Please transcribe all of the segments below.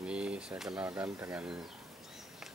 Ini saya kenalkan dengan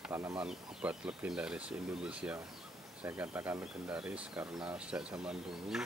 tanaman obat legendaris Indonesia. Saya katakan legendaris karena sejak zaman dulu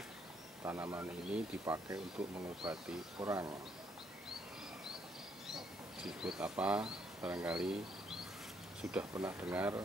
tanaman ini dipakai untuk mengobati orang. Disebut apa? Barangkali sudah pernah dengar.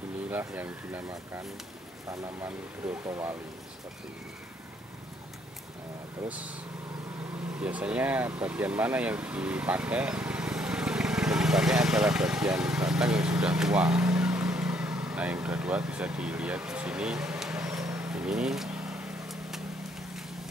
Inilah yang dinamakan tanaman grotowali seperti ini. Nah, terus biasanya bagian mana yang dipakai? Yang adalah bagian batang yang sudah tua. Nah yang sudah tua bisa dilihat di sini. Ini.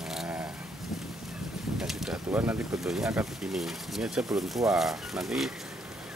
Nah yang sudah tua nanti bentuknya akan begini. Ini aja belum tua. Nanti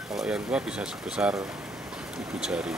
kalau yang tua bisa sebesar ibu jari.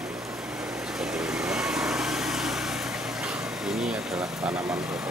Seperti ini. Ini adalah tanaman yang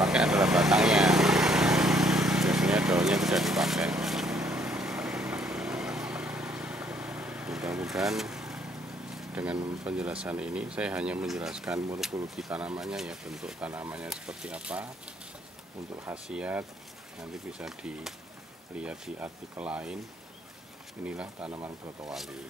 dipakai adalah batangnya. Biasanya daunnya tidak dipakai. Mudah-mudahan dengan penjelasan ini saya hanya menjelaskan morfologi tanamannya ya bentuk tanamannya seperti apa. Untuk khasiat nanti bisa dilihat di artikel lain. Inilah tanaman brotowali.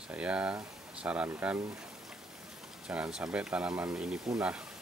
Saya sarankan jangan sampai tanaman ini punah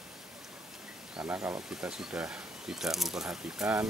karena kalau kita sudah tidak memperhatikan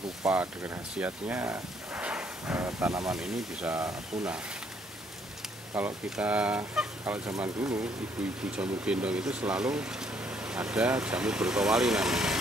lupa dengan khasiatnya eh, tanaman ini bisa punah. Kalau kita kalau zaman dulu ibu-ibu jamu gendong itu selalu ada jamu berkewali namanya.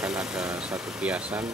Akan ada satu kiasan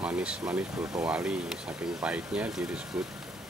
manis-manis berkewali saking pahitnya disebut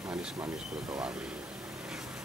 manis-manis berkewali.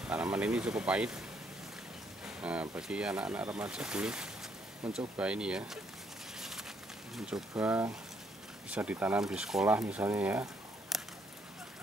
Tanaman ini cukup pahit Nah, bagi anak-anak remaja ini mencoba ini ya, mencoba bisa ditanam di sekolah misalnya ya.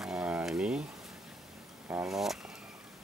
Nah, ini kalau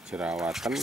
jerawatan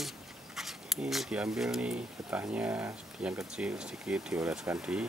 ini diambil nih getahnya yang kecil sedikit dioleskan di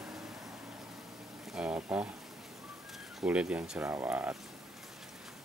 apa kulit yang jerawat.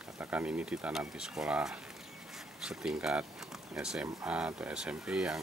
Katakan ini ditanam di sekolah setingkat SMA atau SMP yang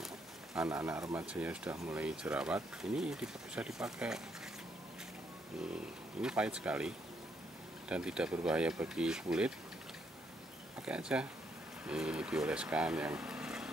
anak-anak remajanya sudah mulai jerawat ini bisa dipakai. Ini, ini pahit sekali dan tidak berbahaya bagi kulit. Pakai aja. Ini dioleskan yang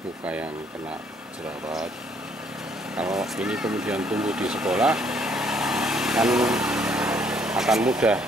muka yang kena jerawat. Kalau ini kemudian tumbuh di sekolah kan akan mudah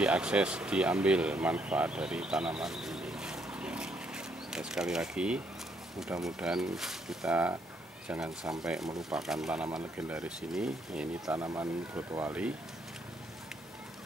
diakses diambil manfaat dari tanaman ini. Ya, sekali lagi mudah-mudahan kita jangan sampai melupakan tanaman legendaris ini ini tanaman brotowali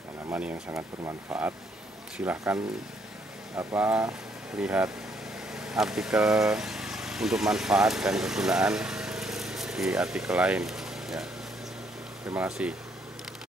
tanaman yang sangat bermanfaat. Silahkan apa lihat artikel untuk manfaat dan kegunaan di artikel lain. Ya. Terima kasih